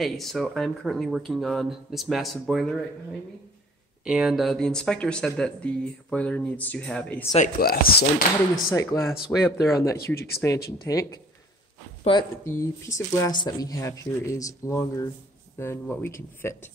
Hey, so I'm currently working on this massive boiler right behind me, and uh, the inspector said that the boiler needs to have a sight glass. So I'm adding a sight glass way up there on that huge expansion tank, but the piece of glass that we have here is longer than what we can fit.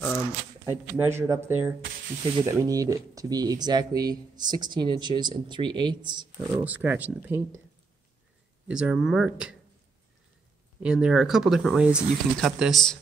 Um, I measured up there and figured that we need it to be exactly 16 inches and 3 eighths. A little scratch in the paint is our mark. And there are a couple different ways that you can cut this.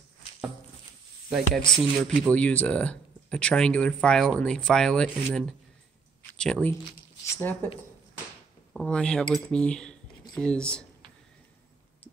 Like I've seen where people use a, a triangular file and they file it and then gently snap it. All I have with me is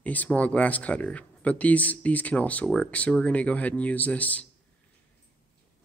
a small glass cutter. But these, these can also work. So we're going to go ahead and use this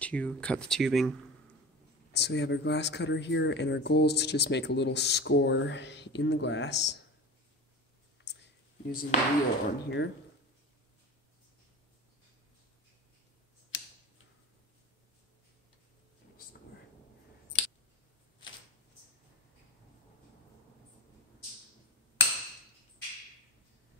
to cut the tubing. So we have our glass cutter here and our goal is to just make a little score in the glass using the wheel on here.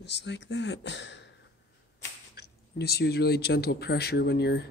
Just like that. Just use really gentle pressure when you're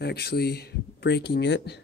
actually breaking it.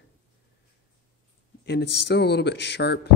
And it's still a little bit sharp,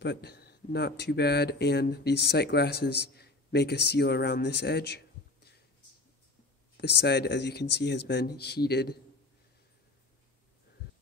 but not too bad, and these sight glasses make a seal around this edge. This side, as you can see, has been heated.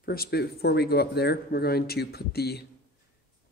First, before we go up there, we're going to put the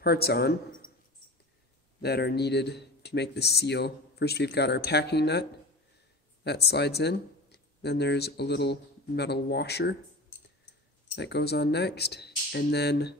parts on that are needed to make the seal. First, we've got our packing nut that slides in. Then there's a little metal washer that goes on next. And then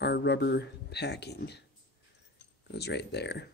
our rubber packing goes right there.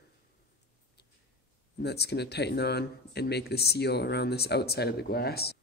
And that's going to tighten on and make the seal around this outside of the glass.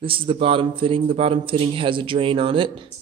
This is the bottom fitting. The bottom fitting has a drain on it,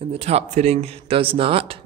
and the top fitting does not.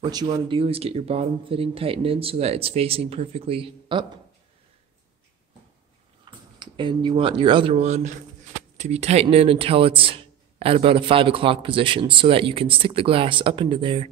What you want to do is get your bottom fitting tightened in so that it's facing perfectly up. And you want your other one to be tightened in until it's at about a 5 o'clock position so that you can stick the glass up into there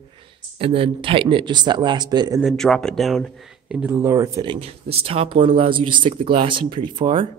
and then tighten it just that last bit and then drop it down into the lower fitting. This top one allows you to stick the glass in pretty far.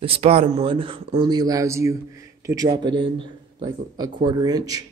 This bottom one only allows you to drop it in like a quarter inch.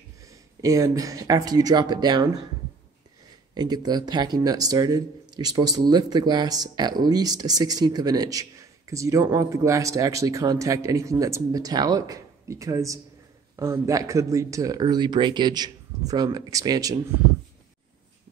And after you drop it down and get the packing nut started, you're supposed to lift the glass at least a sixteenth of an inch because you don't want the glass to actually contact anything that's metallic because um, that could lead to early breakage from expansion.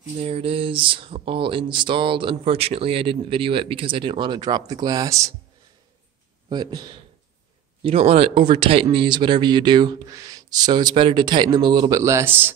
There it is, all installed. Unfortunately, I didn't video it because I didn't want to drop the glass. But you don't want to over tighten these, whatever you do. So it's better to tighten them a little bit less,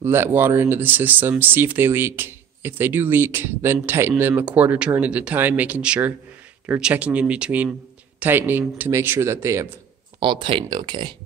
let water into the system, see if they leak. If they do leak, then tighten them a quarter turn at a time, making sure you're checking in between tightening to make sure that they have all tightened okay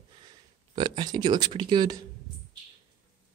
but I think it looks pretty good.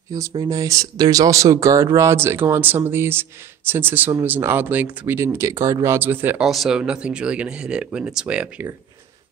Feels very nice. There's also guard rods that go on some of these. Since this one was an odd length, we didn't get guard rods with it. Also, nothing's really going to hit it when it's way up here.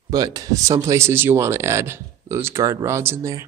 But some places you'll want to add those guard rods in there.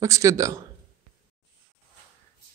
Looks good though.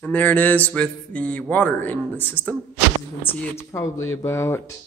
And there it is with the water in the system. As you can see, it's probably about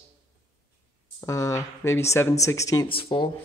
uh, maybe 7 sixteenths full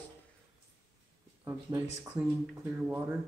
of nice, clean, clear water.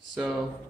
So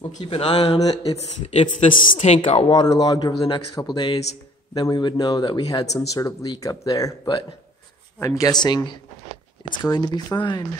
we'll keep an eye on it. If if this tank got waterlogged over the next couple days, then we would know that we had some sort of leak up there. But I'm guessing it's going to be fine.